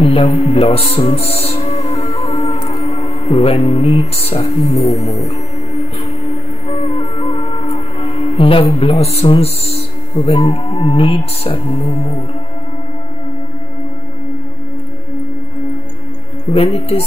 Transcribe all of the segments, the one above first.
Love blossoms when needs are no more. Love blossoms when needs are no more. When it is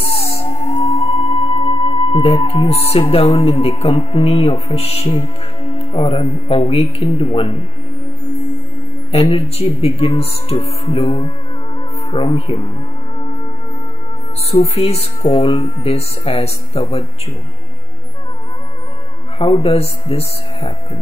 that you sit down in the company of a sheikh or an awakened one, energy begins to flow from him. Sufis call this as tawajjuh. How does this happen?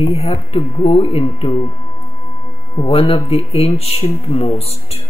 We have to go into one of the ancient most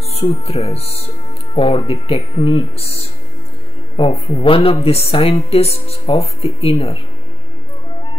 sutras or the techniques of one of the scientists of the inner.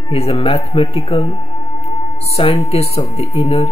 He is a mathematical scientist of the inner.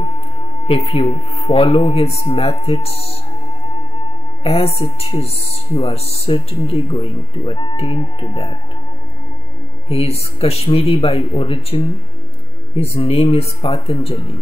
If you follow his methods as it is, you are certainly going to attain to that. He is Kashmiri by origin. His name is Patanjali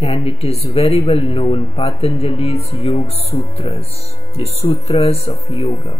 and it is very well known Patanjali's Yoga Sutras, the Sutras of Yoga.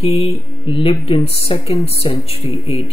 He lived in 2nd century AD.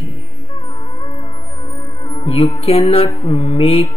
You cannot make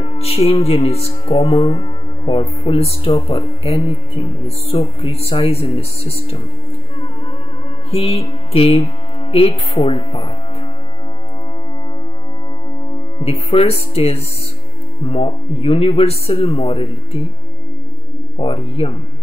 a change in his comma or full stop or anything. Is so precise in his system. He gave eightfold path the first is universal morality or yam.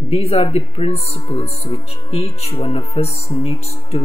These are the principles which each one of us needs to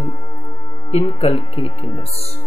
inculcate in us.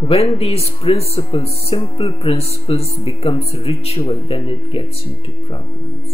When these principles, simple principles, becomes ritual, then it gets into problems.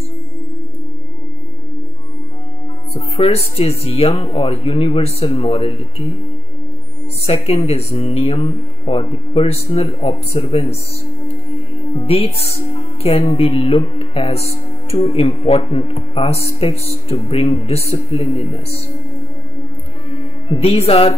So first is yam or universal morality Second is niyam or the personal observance. These can be looked as two important aspects to bring discipline in us. These are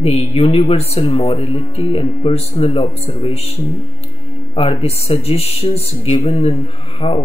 the universal morality and personal observation are the suggestions given in how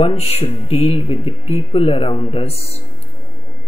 one should deal with the people around us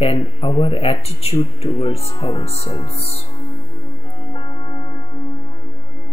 and our attitude towards ourselves.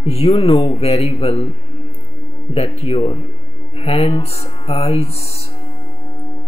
You know very well that your hands, eyes,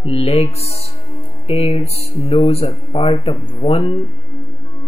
legs, ears, nose are part of one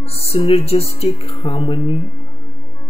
synergistic harmony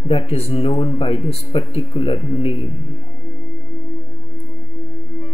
that is known by this particular name.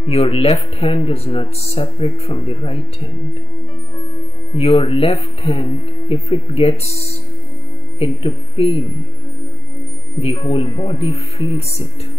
Your left hand is not separate from the right hand your left hand, if it gets into pain, the whole body feels it.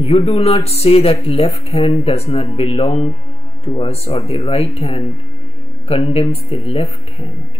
You do not say that left hand does not belong to us or the right hand condemns the left hand.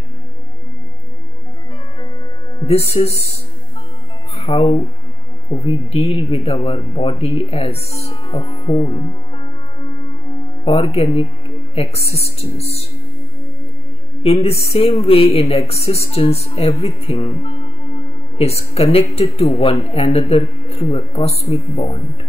This is how we deal with our body as a whole, organic existence. In the same way, in existence, everything is connected to one another through a cosmic bond.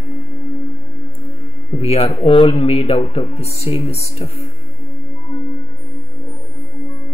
We are all made out of the same stuff.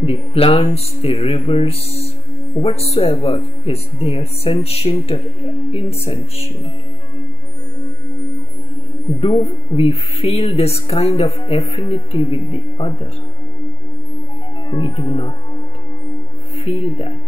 The plants, the rivers, whatsoever is there, sentient or insentient. Do we feel this kind of affinity with the other? we do not feel that.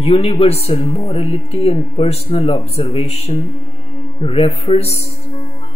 Universal morality and personal observation refers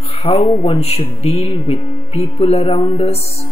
how one should deal with people around us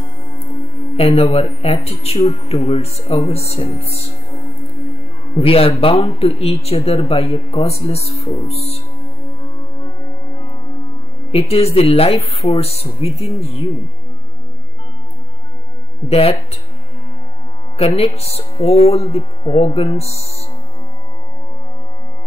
and our attitude towards ourselves. We are bound to each other by a causeless force. It is the life force within you that connects all the organs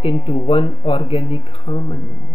into one organic harmony.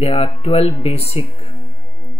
There are 12 basic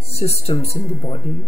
systems in the body.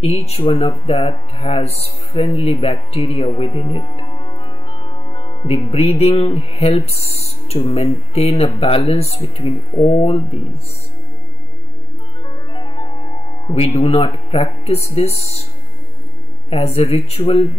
Each one of that has friendly bacteria within it. The breathing helps to maintain a balance between all these. We do not practice this as a ritual.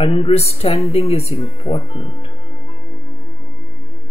Understanding is important.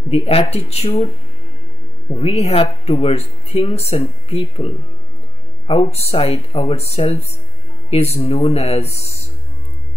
The attitude we have towards things and people outside ourselves is known as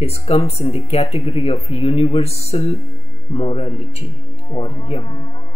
is comes in the category of universal morality or yam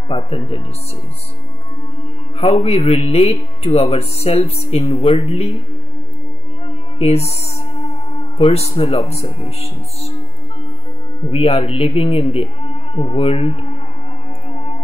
patanjali says how we relate to ourselves inwardly is personal observations. We are living in the world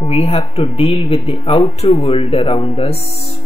we have to deal with the outer world around us,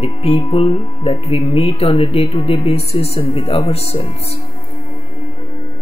the people that we meet on a day to day basis, and with ourselves.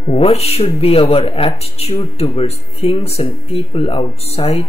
What should be our attitude towards things and people outside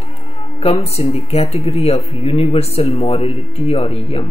comes in the category of universal morality or yam.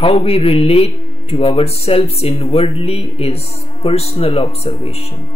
How we relate to ourselves inwardly is personal observation.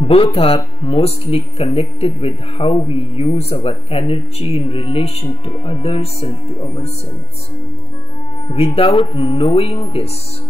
Both are mostly connected with how we use our energy in relation to others and to ourselves. Without knowing this,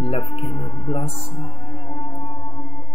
love cannot blossom.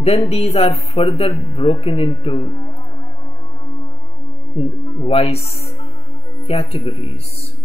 Then these are further broken into wise categories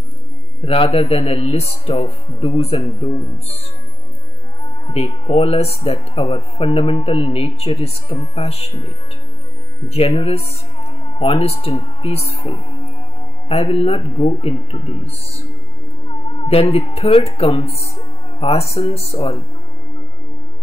rather than a list of do's and don'ts. They call us that our fundamental nature is compassionate, generous, honest, and peaceful. I will not go into these. Then the third comes asanas or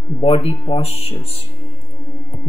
body postures.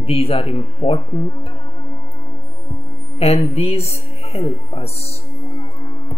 These are important and these help us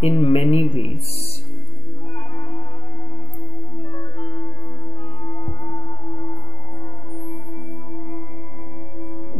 in many ways.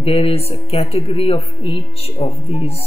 There is a category of each of these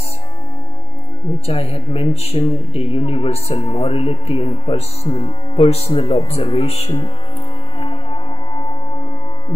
which I had mentioned the universal morality and personal personal observation.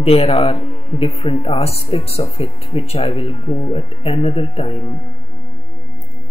There are different aspects of it which I will go at another time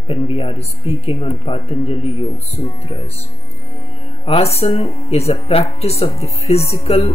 when we are speaking on Patanjali Yoga Sutras. Asana is a practice of the physical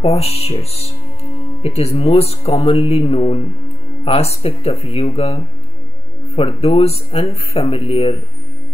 postures it is most commonly known aspect of yoga for those unfamiliar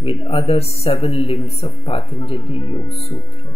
with other seven limbs of Patanjali Yoga Sutra.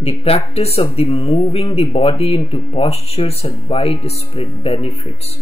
The practice of the moving the body into postures had widespread benefits.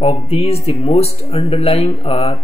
Of these, the most underlying are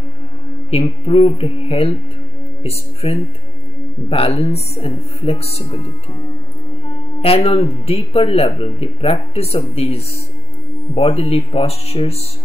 improved health, strength, balance, and flexibility. And on deeper level, the practice of these bodily postures,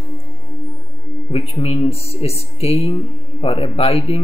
which means staying or abiding,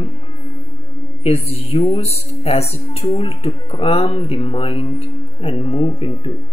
is used as a tool to calm the mind and move into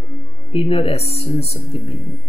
inner essence of the being.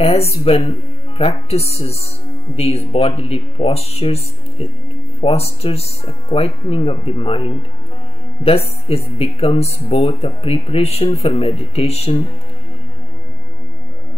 As one practices these bodily postures, it fosters a quietening of the mind Thus, it becomes both a preparation for meditation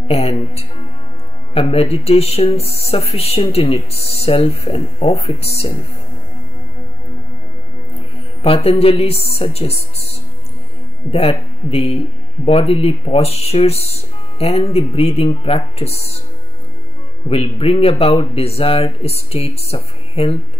and a meditation sufficient in itself and of itself. Patanjali suggests that the bodily postures and the breathing practice will bring about desired states of health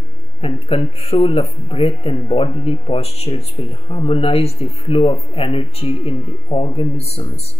and control of breath and bodily postures will harmonize the flow of energy in the organisms,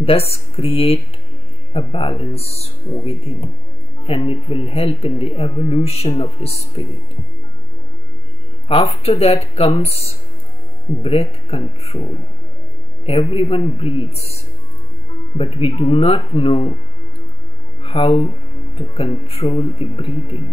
thus create a balance within and it will help in the evolution of the spirit. After that comes breath control. Everyone breathes, but we do not know how to control the breathing.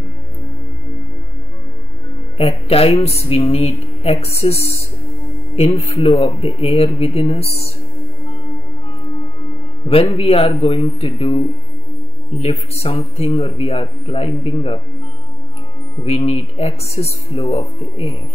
At times we need excess inflow of the air within us. When we are going to do lift something or we are climbing up, we need excess flow of the air.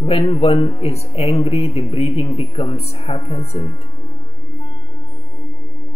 When one is angry, the breathing becomes haphazard.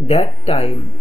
That time,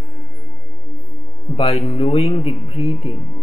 by knowing the breathing,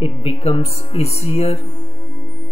it becomes easier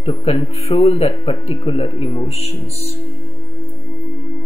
to control that particular emotions.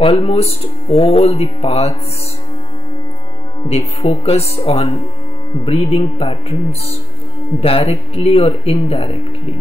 Almost all the paths they focus on breathing patterns directly or indirectly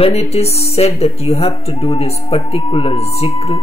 when it is said that you have to do this particular zikr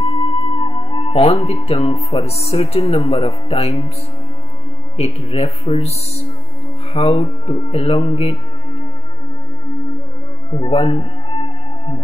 on the tongue for a certain number of times, it refers how to elongate one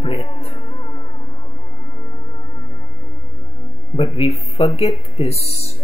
breath. But we forget this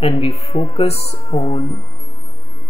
and we focus on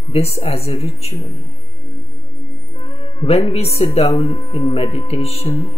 this as a ritual. When we sit down in meditation,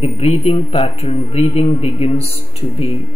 the breathing pattern, breathing begins to be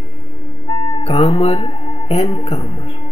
calmer and calmer.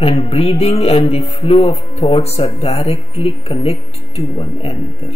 And breathing and the flow of thoughts are directly connected to one another.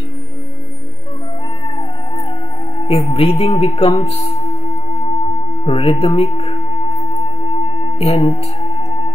If breathing becomes rhythmic and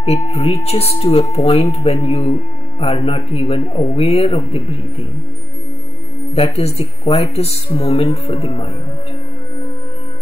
it reaches to a point when you are not even aware of the breathing. That is the quietest moment for the mind.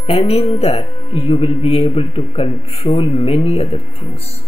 And in that, you will be able to control many other things.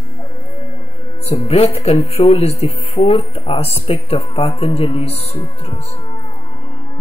So, breath control is the fourth aspect of Patanjali's sutras.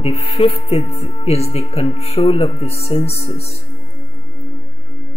The fifth is, the control of the senses,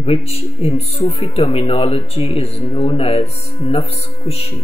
which in Sufi terminology is known as nafs kushi.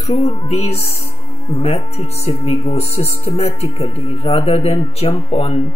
through these methods, if we go systematically rather than jump on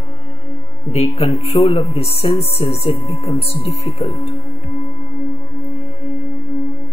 the control of the senses, it becomes difficult.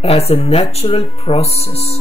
As a natural process,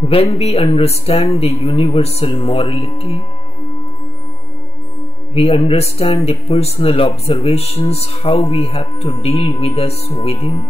when we understand the universal morality, we understand the personal observations, how we have to deal with us within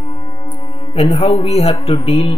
and how we have to deal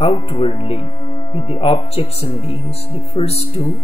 outwardly with the objects and beings. The first two.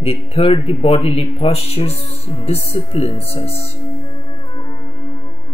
The third, the bodily postures, disciplines us.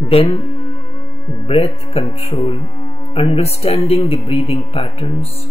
Then, breath control, understanding the breathing patterns.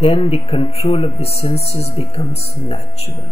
Then, the control of the senses becomes natural.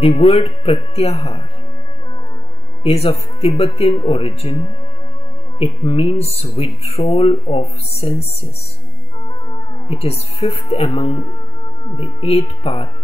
The word pratyahar is of Tibetan origin. It means withdrawal of senses. It is fifth among the eight path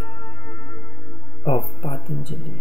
of Patanjali.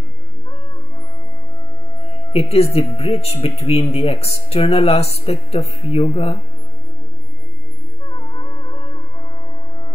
It is the bridge between the external aspect of yoga,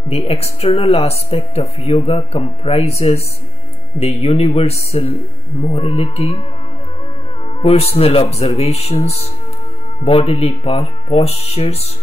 the external aspect of yoga comprises the universal morality, personal observations, bodily postures,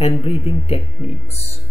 and breathing techniques.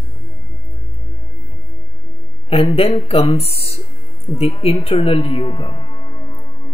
And then comes the internal yoga.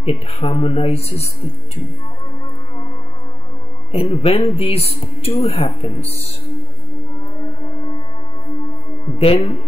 It harmonizes the two. And when these two happens, then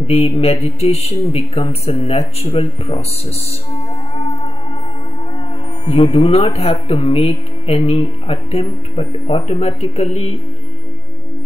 the meditation becomes a natural process. You do not have to make any attempt, but automatically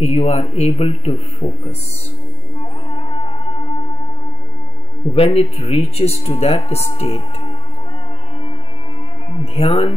you are able to focus. When it reaches to that state, dhyan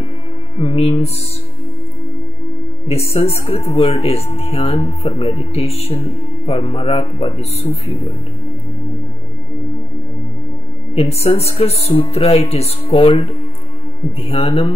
means the Sanskrit word is dhyan for meditation or Marathwadi Sufi word. In Sanskrit Sutra, it is called Dhyanam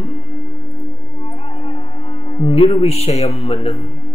Nirvishayam Mana.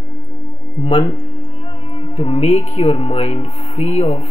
Man, to make your mind free of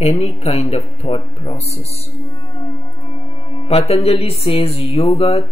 any kind of thought process. Patanjali says Yoga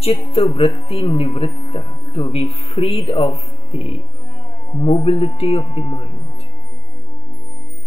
Chitta Vritti Nivritta, to be freed of the mobility of the mind.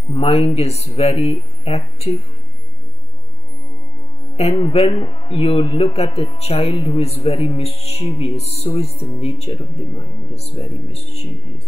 Mind is very active and when you look at a child who is very mischievous, so is the nature of the mind is very mischievous.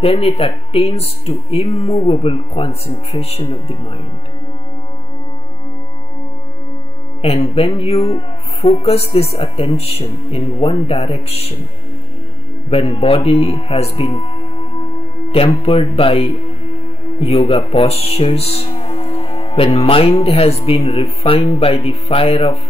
Then it attains to immovable concentration of the mind. And when you focus this attention in one direction, when body has been tempered by yoga postures, when mind has been refined by the fire of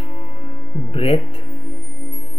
breath,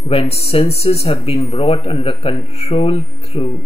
when senses have been brought under control through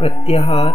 pratyahar,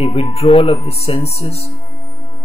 the withdrawal of the senses,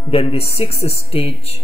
then the sixth stage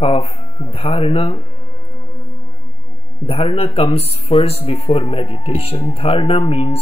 of dharana. Dharana comes first before meditation. Dharana means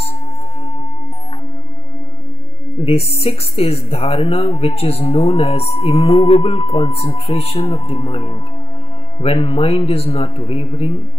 the sixth is dharana, which is known as immovable concentration of the mind. When mind is not wavering,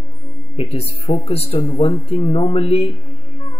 it is focused on one thing. Normally,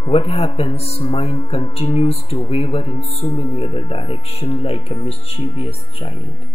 what happens? Mind continues to waver in so many other directions like a mischievous child.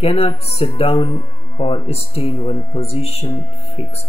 Cannot sit down or stay in one position fixed.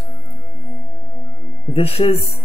This is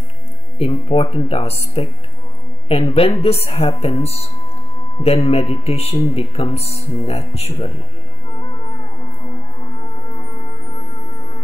important aspect and when this happens, then meditation becomes natural.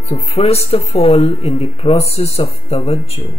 So, first of all, in the process of tawajjuh,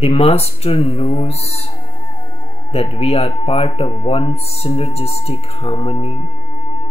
the master knows that we are part of one synergistic harmony.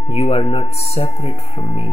You are not separate from me.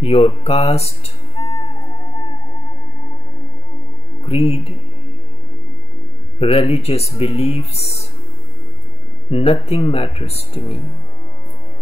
Your caste, creed, religious beliefs, nothing matters to me.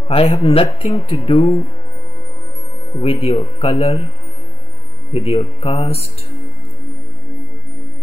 I have nothing to do with your color, with your caste,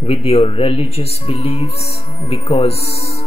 with your religious beliefs because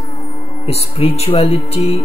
spirituality,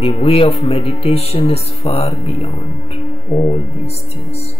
the way of meditation is far beyond all these things.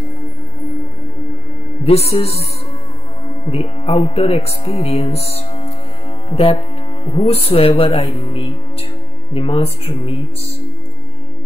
This is the outer experience that whosoever I meet, the Master meets,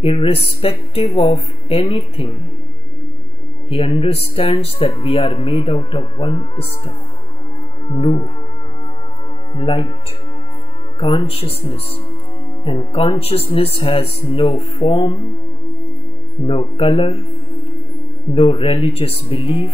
irrespective of anything, he understands that we are made out of one stuff nur, light, consciousness, and consciousness has no form, no color, no religious belief,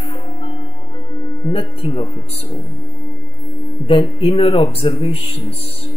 nothing of its own. Then inner observations.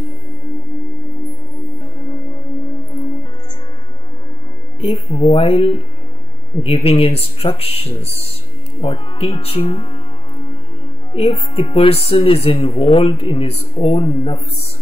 If while giving instructions or teaching, if the person is involved in his own nafs,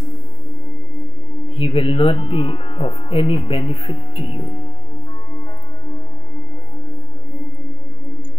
he will not be of any benefit to you.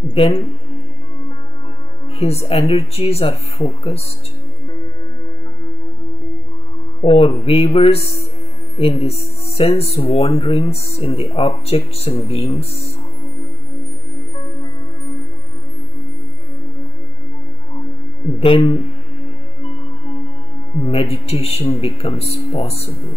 Then his energies are focused or wavers in the sense wanderings in the objects and beings. Then meditation becomes possible.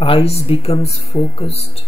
Eyes becomes focused.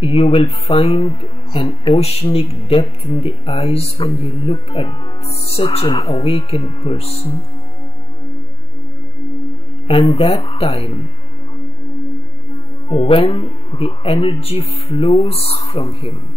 You will find an oceanic depth in the eyes when you look at such an awakened person. And that time, when the energy flows from him,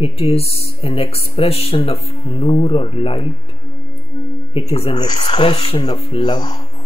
it is an expression of nur or light, it is an expression of love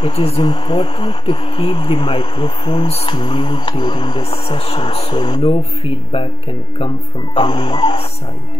It is important to keep the microphones mute during the session so no feedback can come from any side.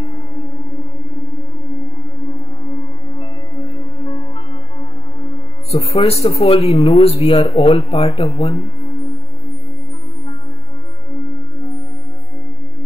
So first of all he knows we are all part of one.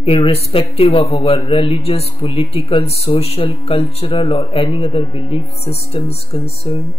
irrespective of our religious, political, social, cultural, or any other belief system is concerned.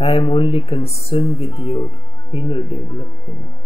I am only concerned with your inner development.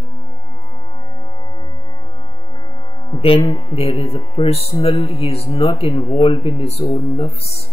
Then there is a personal, he is not involved in his own nafs.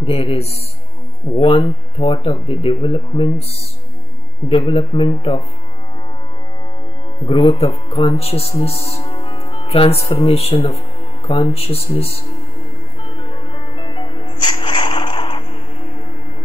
There is one thought of the developments, development of growth of consciousness, transformation of consciousness.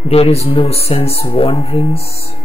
There is no sense wanderings.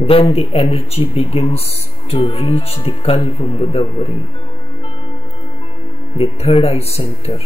Then the energy begins to reach the Kalva Mudavari, the third eye center.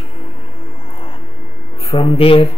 From there,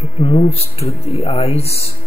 it moves to the eyes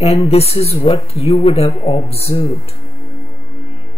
and this is what you would have observed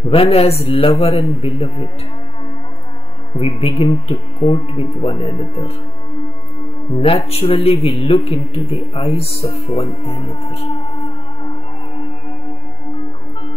when, as lover and beloved, we begin to court with one another. Naturally, we look into the eyes of one another.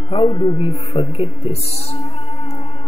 How do we forget this?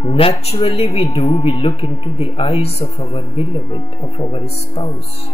Naturally, we do. We look into the eyes of our beloved, of our spouse,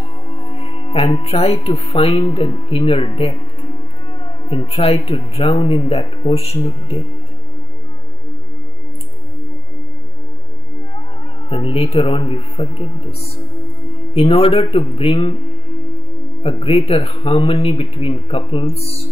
and try to find an inner depth and try to drown in that ocean of death. And later on, we forget this. In order to bring a greater harmony between couples,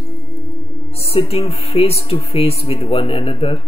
sitting face to face with one another,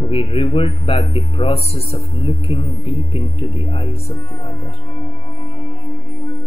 we revert back the process of looking deep into the eyes of the other.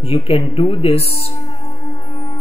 You can do this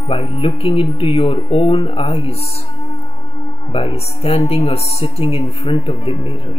by looking into your own eyes, by standing or sitting in front of the mirror,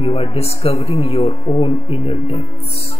you are discovering your own inner depths.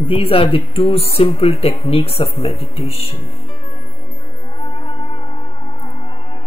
These are the two simple techniques of meditation.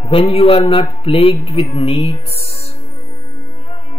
When you are not plagued with needs,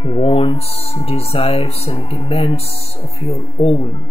wants, desires, and demands of your own,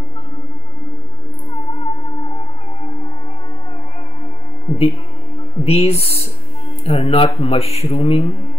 the, these are not mushrooming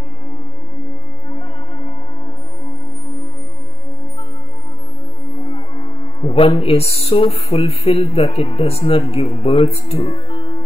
one is so fulfilled that it does not give birth to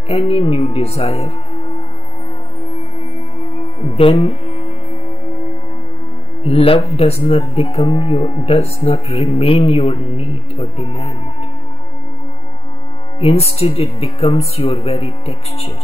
any new desire then love does not become your does not remain your need or demand Instead, it becomes your very texture.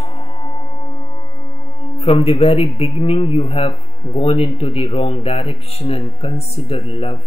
From the very beginning, you have gone into the wrong direction and consider love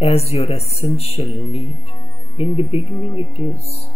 as your essential need. In the beginning, it is.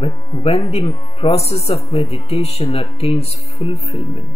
But when the process of meditation attains fulfillment,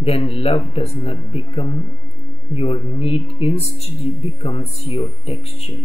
then love does not become your need, instead, it becomes your texture.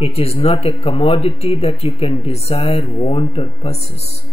It is not a commodity that you can desire, want, or possess.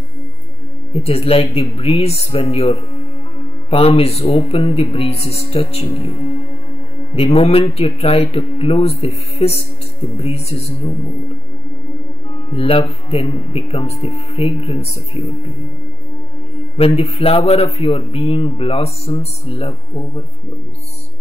It is like the breeze when your palm is open, the breeze is touching you. The moment you try to close the fist, the breeze is no more. Love then becomes the fragrance of your being. When the flower of your being blossoms, love overflows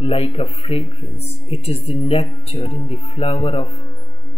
like a fragrance. It is the nectar in the flower of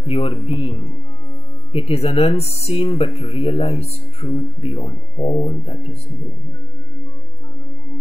your being. It is an unseen but realized truth beyond all that is known.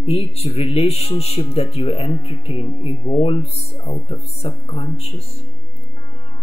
Each relationship that you entertain evolves out of subconscious.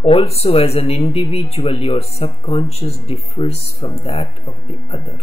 Also, as an individual, your subconscious differs from that of the other.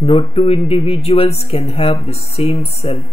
No two individuals can have the same self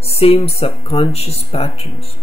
same subconscious patterns.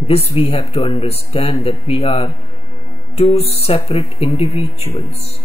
This we have to understand that we are two separate individuals.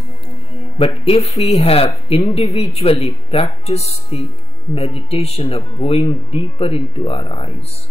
But if we have individually practiced the meditation of going deeper into our eyes,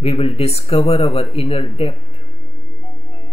we will discover our inner depth.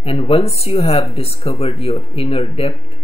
And once you have discovered your inner depth,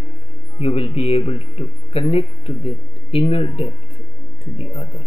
you will be able to connect to the inner depth to the other.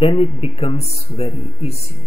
then it becomes very easy.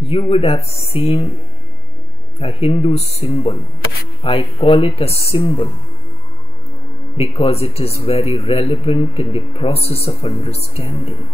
You would have seen a Hindu symbol. I call it a symbol because it is very relevant in the process of understanding.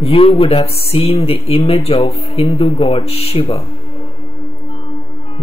You would have seen the image of Hindu god Shiva,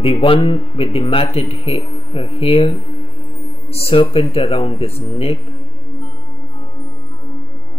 the one with the matted hair, uh, hair serpent around his neck,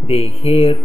the hair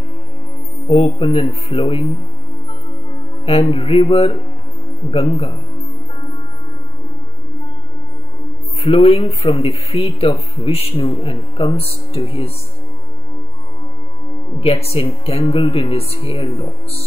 open and flowing, and river Ganga flowing from the feet of Vishnu and comes to his gets entangled in his hair locks.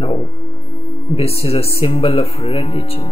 Now, this is a symbol of religion,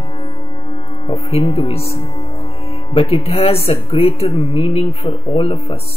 of Hinduism, but it has a greater meaning for all of us.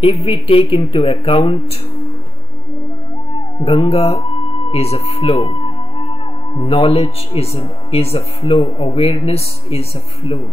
If we take into account Ganga is a flow. Knowledge is a, is a flow. Awareness is a flow.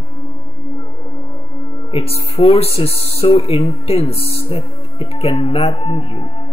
Its force is so intense that it can madden you.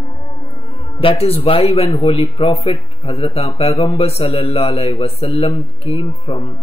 That is why when Holy Prophet Hazrat Paighambar Sallallahu Alaihi Wasallam came from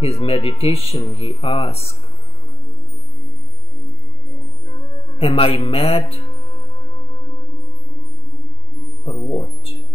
his meditation, he asked, Am I mad or what?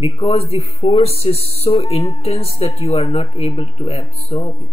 Because the force is so intense that you are not able to absorb it.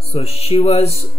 So Shiva's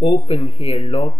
open hair lock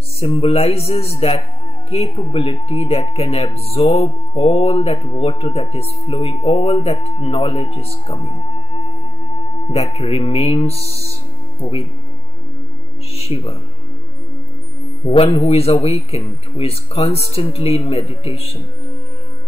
symbolizes that capability that can absorb all that water that is flowing, all that knowledge is coming, that remains with Shiva one who is awakened, who is constantly in meditation.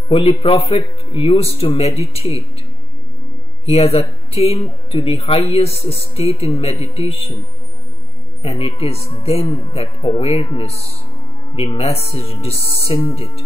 Holy Prophet used to meditate. He has attained to the highest state in meditation, and it is then that awareness, the message descended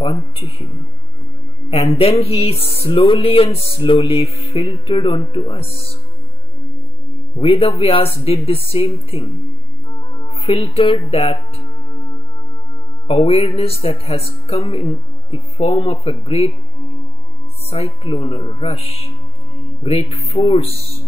onto him. And then he slowly and slowly filtered onto us. Vedavyas did the same thing filtered that awareness that has come in the form of a great cyclone or rush, great force,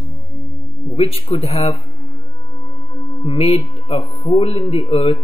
which could have made a hole in the earth.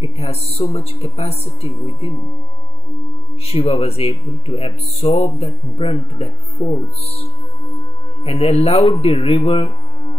It has so much capacity within. Shiva was able to absorb that brunt, that force, and allowed the river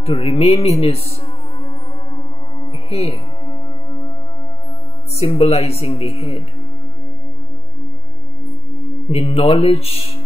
to remain in his hair, symbolizing the head. The knowledge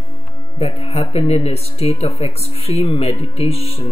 that happened in a state of extreme meditation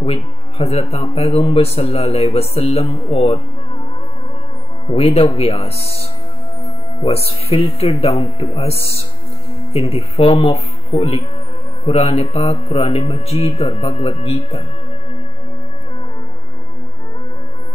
with Hazrat Paighambar Sallallahu Wasallam or Veda Vyas was filtered down to us in the form of Holy Quran Pak, Quran Majid or Bhagavad Gita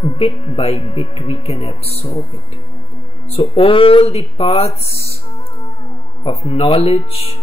bit by bit we can absorb it. So, all the paths of knowledge,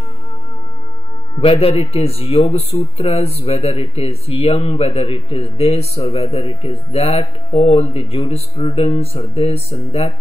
whether it is Yoga Sutras, whether it is Yam, whether it is this or whether it is that, all the jurisprudence or this and that,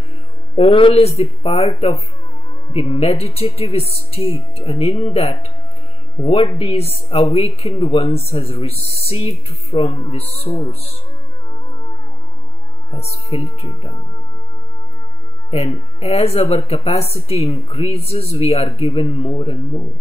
all is the part of the meditative state, and in that, what these awakened ones has received from the source has filtered down. And as our capacity increases, we are given more and more.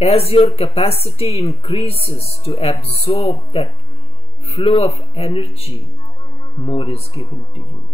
As your capacity increases to absorb that flow of energy, more is given to you.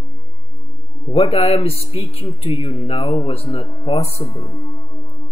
What I am speaking to you now was not possible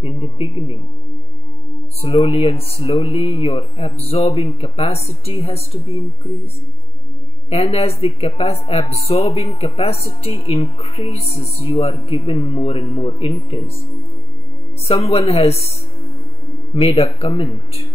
in the beginning. Slowly and slowly, your absorbing capacity has to be increased and as the capac- absorbing capacity increases. You are given more and more intense someone has made a comment.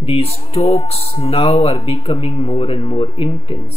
These talks now are becoming more and more intense.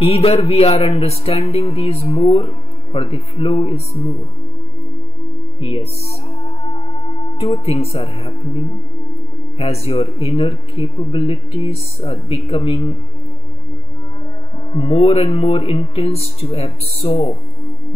Either we are understanding these more or the flow is more. Yes two things are happening. As your inner capabilities are becoming more and more intense to absorb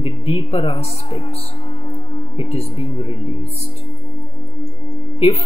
the deeper aspects, it is being released. If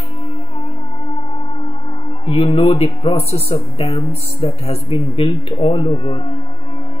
you know the process of dams that has been built all over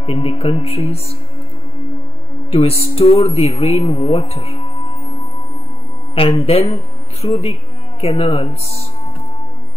in the countries to store the rainwater and then through the canals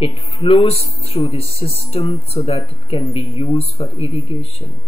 it flows through the system so that it can be used for irrigation.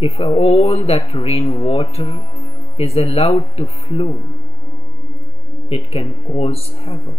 If all that rainwater is allowed to flow, it can cause havoc.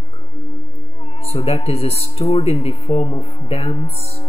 So that is stored in the form of dams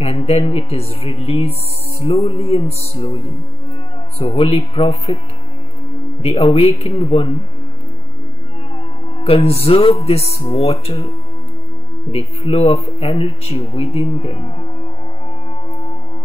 and then it is released slowly and slowly. So Holy Prophet, the awakened one, conserve this water the flow of energy within them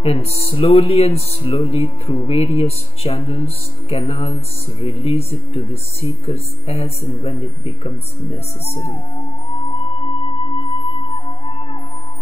and slowly and slowly through various channels, canals, release it to the seekers as and when it becomes necessary.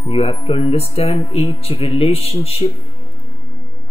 You have to understand each relationship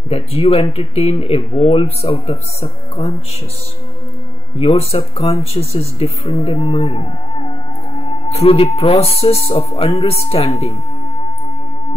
that you entertain evolves out of subconscious. Your subconscious is different than mine. Through the process of understanding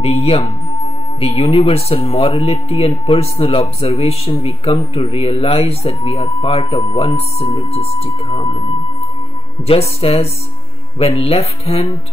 the yam, the universal morality and personal observation, we come to realize that we are part of one synergistic harmony. Just as when left hand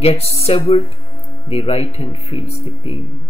gets severed, the right hand feels the pain.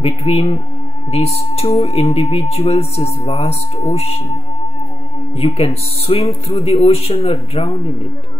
Between these two individuals is vast ocean. You can swim through the ocean or drown in it.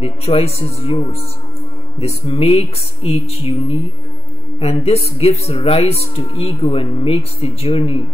The choice is yours. This makes each unique and this gives rise to ego and makes the journey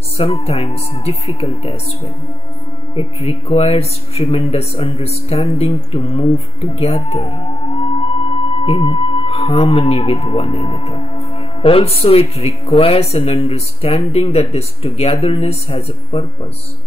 sometimes difficult as well. It requires tremendous understanding to move together in harmony with one another. Also, it requires an understanding that this togetherness has a purpose,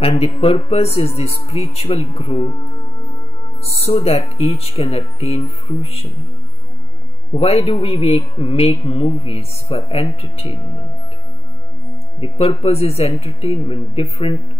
and the purpose is the spiritual growth so that each can attain fruition. Why do we make, make movies for entertainment? The purpose is entertainment. Different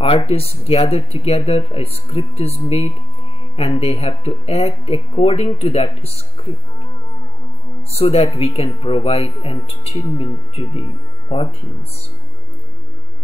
artists gather together, a script is made, and they have to act according to that script so that we can provide entertainment to the audience.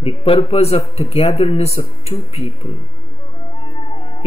The purpose of togetherness of two people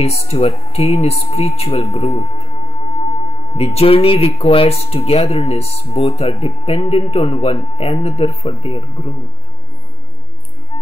is to attain spiritual growth. The journey requires togetherness, both are dependent on one another for their growth.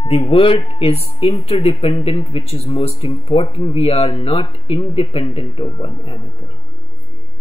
The world is interdependent, which is most important. We are not independent of one another.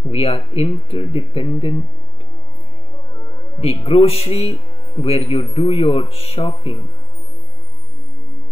We are interdependent. The grocery where you do your shopping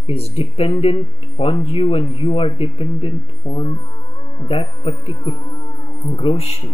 is dependent on you and you are dependent on that particular grocery.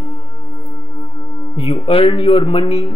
You earn your money,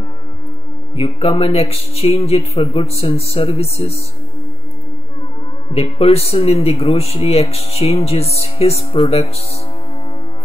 you come and exchange it for goods and services. The person in the grocery exchanges his products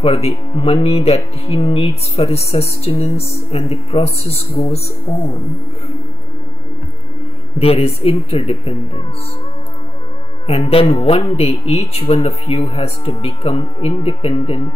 for the money that he needs for his sustenance, and the process goes on. There is interdependence. And then one day each one of you has to become independent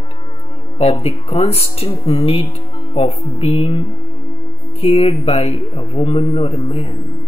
of the constant need of being cared by a woman or a man.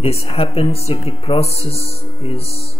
This happens if the process is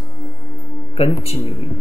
continuing.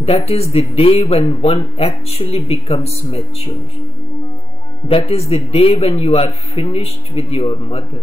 That is the day when one actually becomes mature. That is the day when you are finished with your mother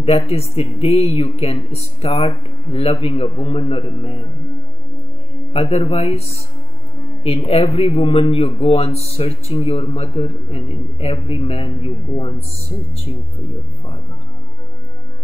that is the day you can start loving a woman or a man. Otherwise, in every woman you go on searching your mother, and in every man you go on searching for your father,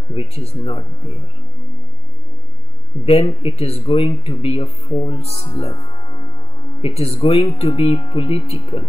which is not there. Then it is going to be a false love. It is going to be political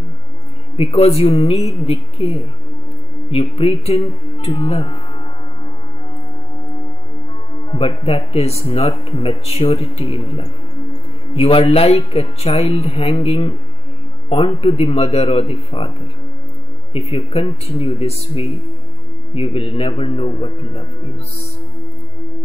because you need the care. You pretend to love but that is not maturity in love. You are like a child hanging onto the mother or the father. If you continue this way, you will never know what love is.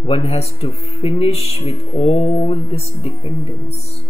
One has to finish with all this dependence.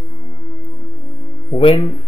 When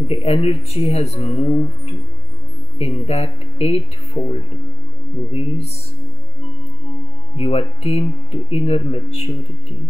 the energy has moved in that eightfold ways, you attain to inner maturity.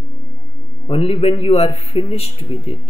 Only when you are finished with it,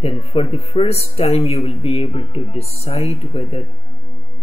then for the first time you will be able to decide whether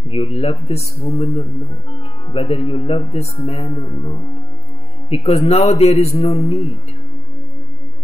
you love this woman or not, whether you love this man or not. Because now there is no need.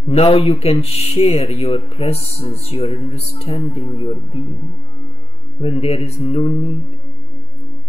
Now you can share your presence, your understanding, your being. When there is no need,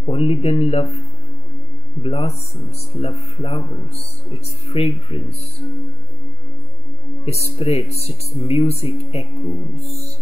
only then love blossoms, love flowers, its fragrance spreads, its music echoes.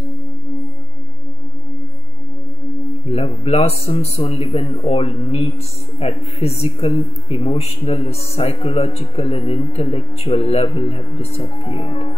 Love blossoms only when all needs at physical, emotional, psychological, and intellectual level have disappeared.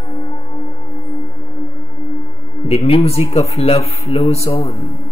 The music of love flows on.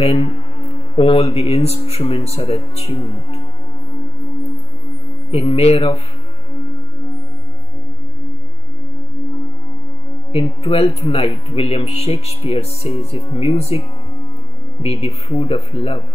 When all the instruments are attuned. In Mayor of In Twelfth Night, William Shakespeare says, If music be the food of love,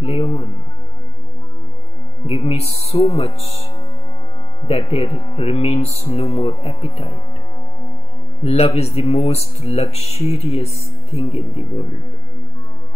play on. Give me so much that there remains no more appetite. Love is the most luxurious thing in the world.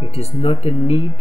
It is not a need,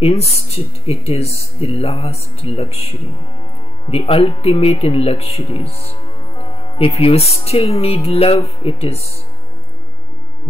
instead, it is the last luxury, the ultimate in luxuries if you still need love, it is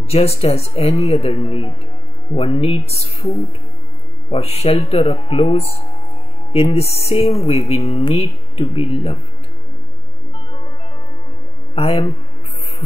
just as any other need. One needs food or shelter or clothes. In the same way, we need to be loved. I am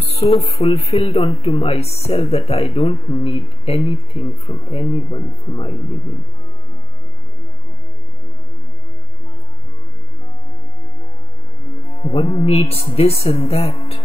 so fulfilled unto myself that I don't need anything from anyone for my living. one needs this and that.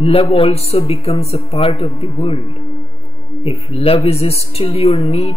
Love also becomes a part of the world. If love is still your need,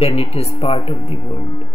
then it is part of the world.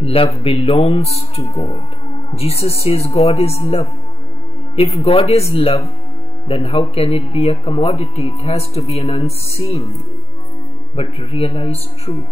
Love belongs to God. Jesus says God is love. If God is love, then how can it be a commodity? It has to be an unseen but realized truth.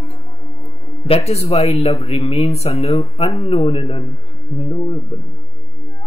That is why love remains unknown and unknowable.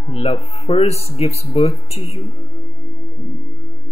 Love first gives birth to you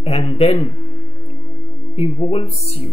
and then evolves you.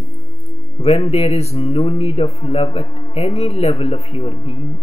When there is no need of love at any level of your being,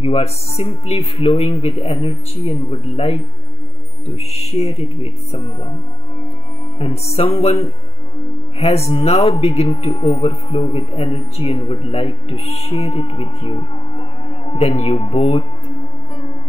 you are simply flowing with energy and would like to share it with someone. And someone has now begun to overflow with energy and would like to share it with you. Then you both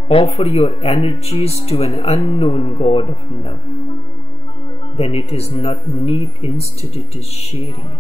offer your energies to an unknown God of love, then it is not need, instead, it is sharing.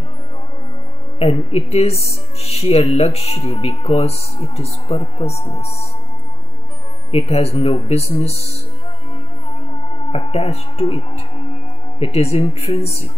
And it is sheer luxury because it is purposeless. It has no business attached to it. It is intrinsic.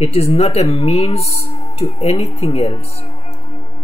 It is not a means to anything else.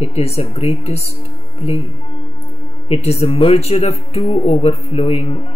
It is a greatest play. It is the merger of two overflowing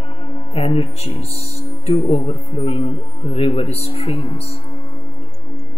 energies, two overflowing river streams.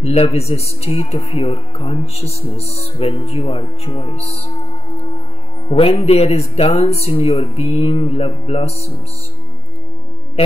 Love is a state of your consciousness when you are joyous. When there is dance in your being, love blossoms.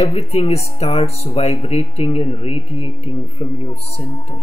Everything starts vibrating and radiating from your center.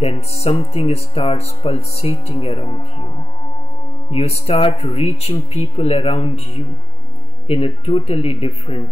Then something starts pulsating around you you start reaching people around you in a totally different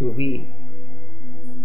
way.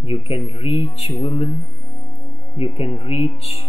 You can reach women, you can reach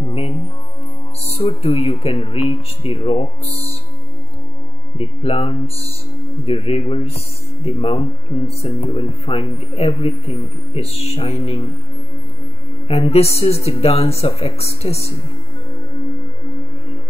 men, so too you can reach the rocks, the plants, the rivers, the mountains, and you will find everything is shining. And this is the dance of ecstasy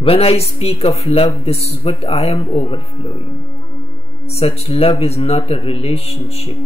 When I speak of love, this is what I am overflowing. Such love is not a relationship.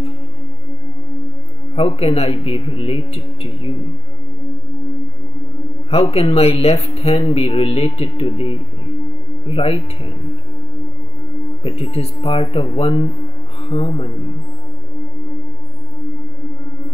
How can I be related to you? How can my left hand be related to the right hand? But it is part of one harmony.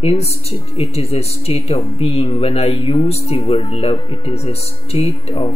Instead, it is a state of being. When I use the word love, it is a state of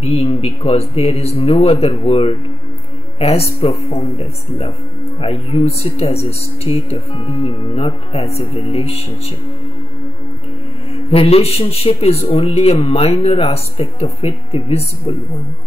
being because there is no other word as profound as love. I use it as a state of being, not as a relationship. Relationship is only a minor aspect of it, the visible one.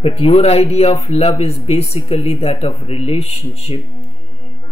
But your idea of love is basically that of relationship,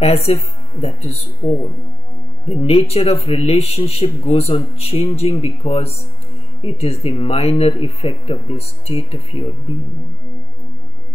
as if that is all. The nature of relationship goes on changing because it is the minor effect of the state of your being.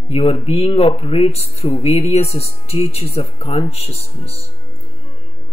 Your being operates through various stages of consciousness,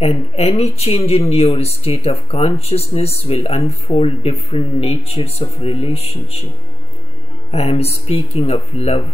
and any change in your state of consciousness will unfold different natures of relationship. I am speaking of love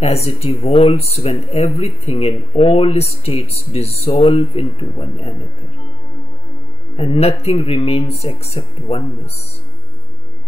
as it evolves when everything in all states dissolve into one another and nothing remains except oneness.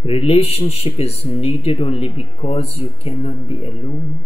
Relationship is needed only because you cannot be alone.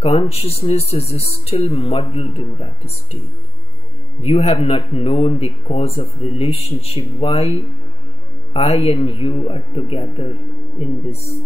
Consciousness is still muddled in that state. You have not known the cause of relationship, why I and you are together in this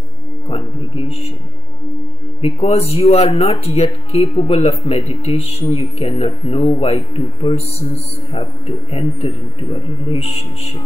congregation. Because you are not yet capable of meditation, you cannot know why two persons have to enter into a relationship,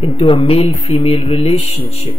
into a male female relationship.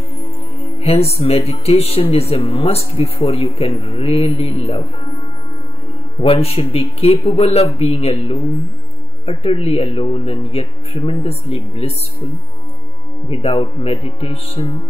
Hence, meditation is a must before you can really love. One should be capable of being alone, utterly alone, and yet tremendously blissful. Without meditation,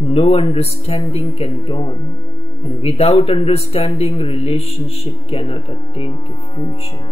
no understanding can dawn and without understanding relationship cannot attain to fruition.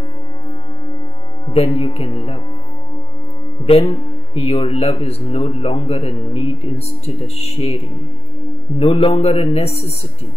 Then you can love. Then your love is no longer a need instead of sharing no longer a necessity.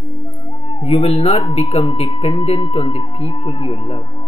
You will not become dependent on the people you love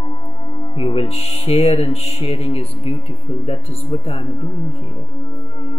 you will share and sharing is beautiful that is what i am doing here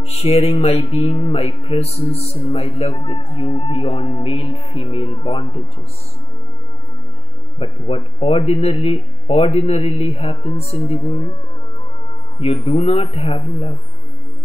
sharing my being, my presence, and my love with you beyond male female bondages. But what ordinarily, ordinarily happens in the world? You do not have love.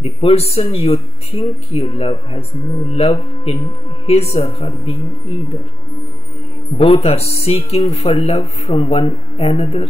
The person you think you love has no love in his or her being either. Both are seeking for love from one another,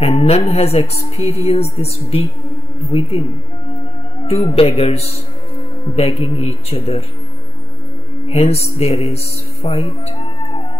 and none has experienced this deep within. Two beggars begging each other. Hence there is fight,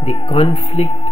the conflict,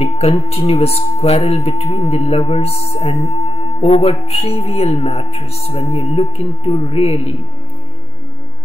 the continuous quarrel between the lovers and over trivial matters. When you look into really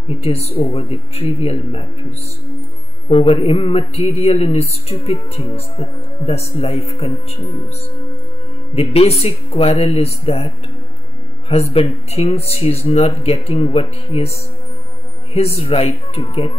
it is over the trivial matters. Over immaterial and stupid things that thus life continues the basic quarrel is that husband thinks he is not getting what he is his right to get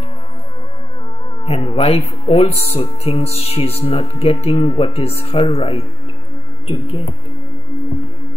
and wife also thinks she is not getting what is her right to get.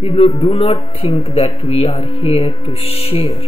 You know, do not think that we are here to share.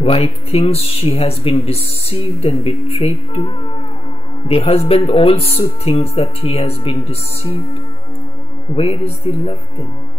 Wife thinks she has been deceived and betrayed too. The husband also thinks that he has been deceived where is the love then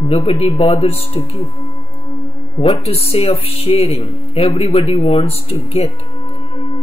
Nobody bothers to give. What to say of sharing? Everybody wants to get.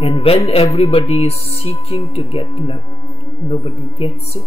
And when everybody is seeking to get love, nobody gets it.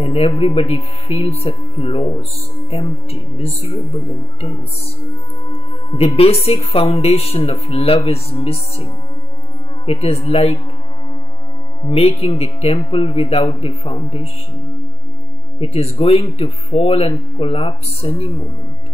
And everybody feels at loss, empty, miserable, and tense. The basic foundation of love is missing. It is like making the temple without the foundation. It is going to fall and collapse any moment,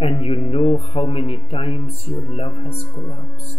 and you know how many times your love has collapsed.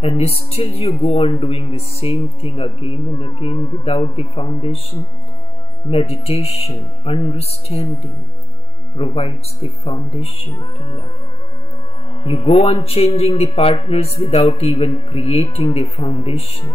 And still you go on doing the same thing again and again without the foundation. Meditation, understanding provides the foundation to love. You go on changing the partners without even creating the foundation.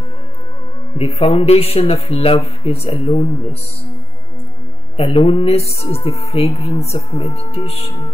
The foundation of love is aloneness. Aloneness is the fragrance of meditation.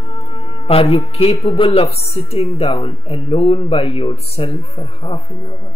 Are you capable of sitting down alone by yourself for half an hour?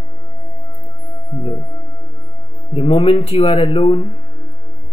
No. The moment you are alone,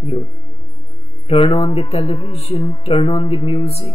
you turn on the television, turn on the music,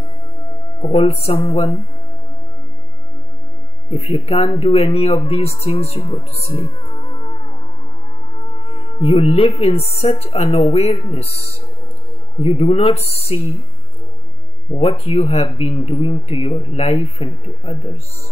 call someone, if you can't do any of these things, you go to sleep. You live in such unawareness. You do not see what you have been doing to your life and to others.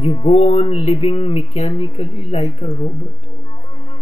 You go on living mechanically like a robot.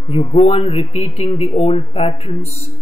You go on repeating the old patterns,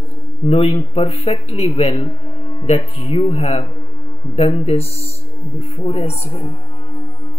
knowing perfectly well that you have done this before as well.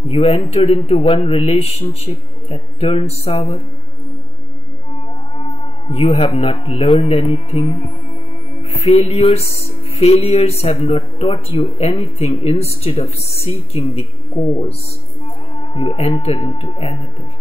You entered into one relationship that turned sour. You have not learned anything. Failures, failures have not taught you anything. Instead of seeking the cause, you enter into another.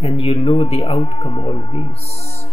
And you know the outcome always.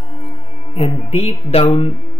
And deep down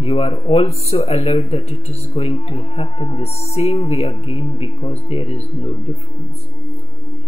you are also alert that it is going to happen the same way again because there is no difference.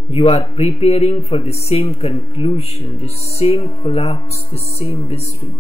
You are preparing for the same conclusion, the same collapse, the same misery.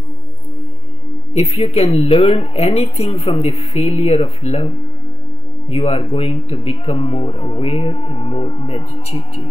If you can learn anything from the failure of love, you are going to become more aware and more meditative.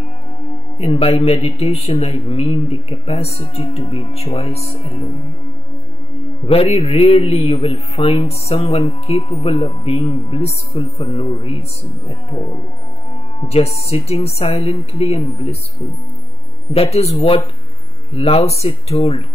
And by meditation, I mean the capacity to be joyous alone. Very rarely you will find someone capable of being blissful for no reason at all, just sitting silently and blissful. That is what Lao Tse told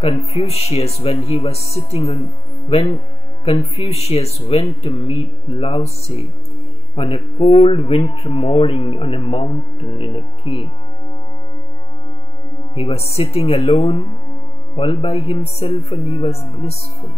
Confucius when he was sitting on when Confucius went to meet Lao Tse on a cold winter morning on a mountain in a cave. He was sitting alone all by himself and he was blissful.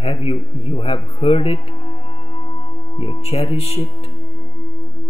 Have you you have heard it, you cherish it,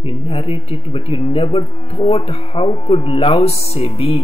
you narrate it, but you never thought how could Lao Tse be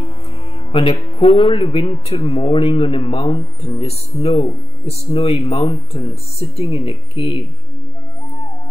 on a cold winter morning on a mountain, a snow, a snowy mountain, sitting in a cave,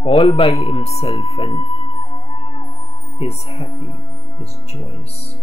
all by himself and is happy, is joyous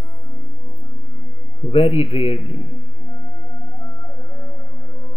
very rarely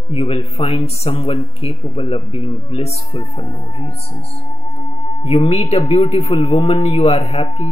you will find someone capable of being blissful for no reasons. You meet a beautiful woman, you are happy,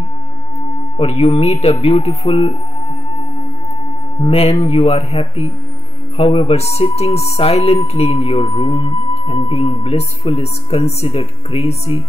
or you meet a beautiful man, you are happy. However, sitting silently in your room and being blissful is considered crazy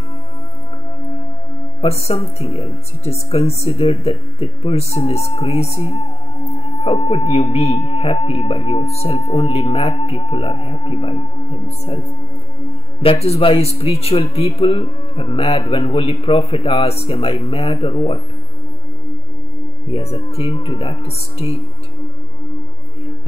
or something else. It is considered that the person is crazy how could you be happy by yourself? Only mad people are happy by themselves. That is why spiritual people are mad when Holy Prophet asks, Am I mad or what? He has attained to that state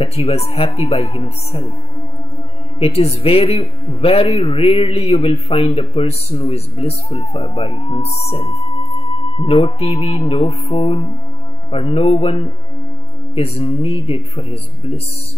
that he was happy by himself. It is very, very rarely you will find a person who is blissful by himself. No TV, no phone, or no one is needed for his bliss,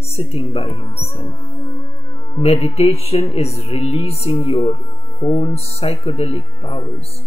sitting by himself. Meditation is releasing your own psychedelic powers.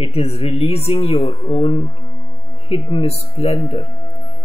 It is releasing your own hidden splendor,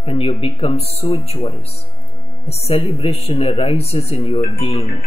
and you become so joyous. A celebration arises in your being.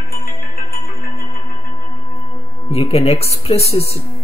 You can express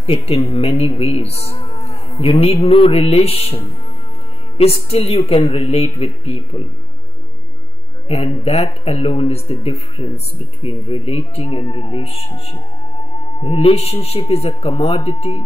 it in many ways. You need no relation still you can relate with people. And that alone is the difference between relating and relationship. Relationship is a commodity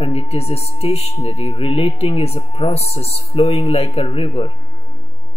and it is a stationary. Relating is a process flowing like a river.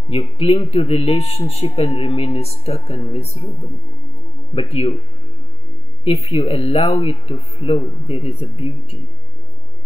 You cling to relationship and remain stuck and miserable. But you, if you allow it to flow, there is a beauty.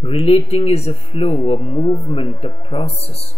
Relating is a flow, a movement, a process.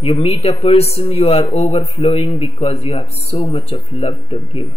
You meet a person, you are overflowing because you have so much of love to give.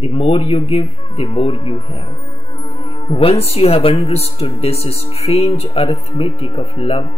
The more you give, the more you have. Once you have understood this strange arithmetic of love,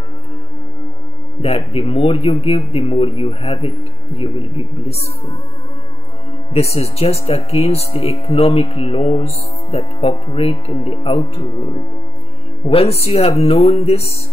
that the more you give, the more you have it, you will be blissful. This is just against the economic laws that operate in the outer world. Once you have known this,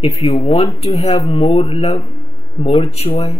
if you want to have more love, more joy,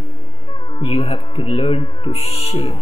you have to learn to share.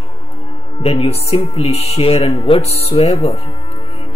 Then you simply share, and whatsoever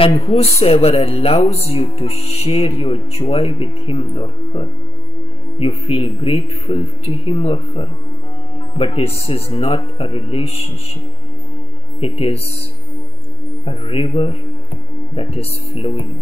and whosoever allows you to share your joy with him or her, you feel grateful to him or her. But this is not a relationship, it is a river that is flowing.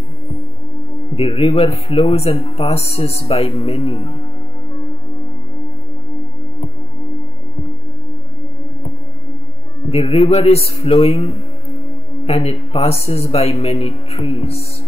The river flows and passes by many. The river is flowing and it passes by many trees.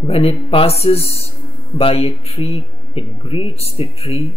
When it passes by a tree, it greets the tree,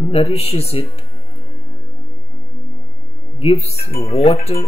nourishes it, gives water,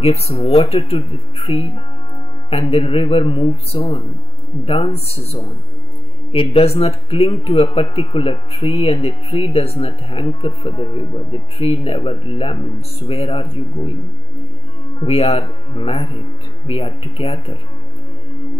gives water to the tree, and the river moves on, dances on. It does not cling to a particular tree, and the tree does not hanker for the river. The tree never laments, Where are you going? We are married, we are together.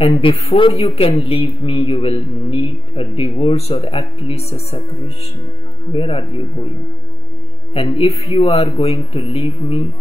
And before you can leave me, you will need a divorce or at least a separation. Where are you going? And if you are going to leave me,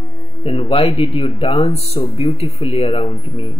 then why did you dance so beautifully around me?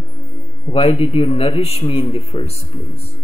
Why did you nourish me in the first place?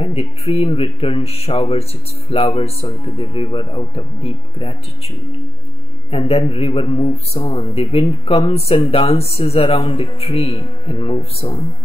And the tree in return showers its flowers onto the river out of deep gratitude and then river moves on. The wind comes and dances around the tree and moves on.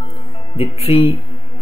The tree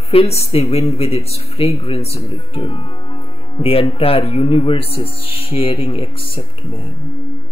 fills the wind with its fragrance in return. The entire universe is sharing except man.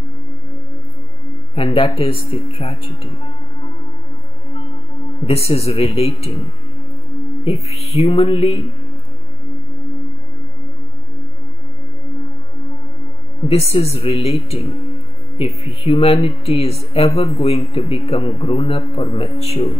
And that is the tragedy. This is relating. If humanly this is relating if humanity is ever going to become grown up or mature.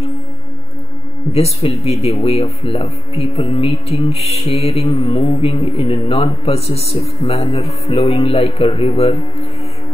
This will be the way of love. People meeting, sharing, moving in a non possessive manner, flowing like a river,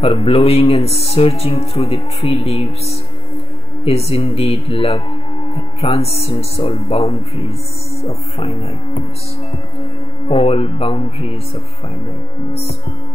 or blowing and surging through the tree leaves, is indeed love that transcends all boundaries of finiteness. All boundaries of finiteness.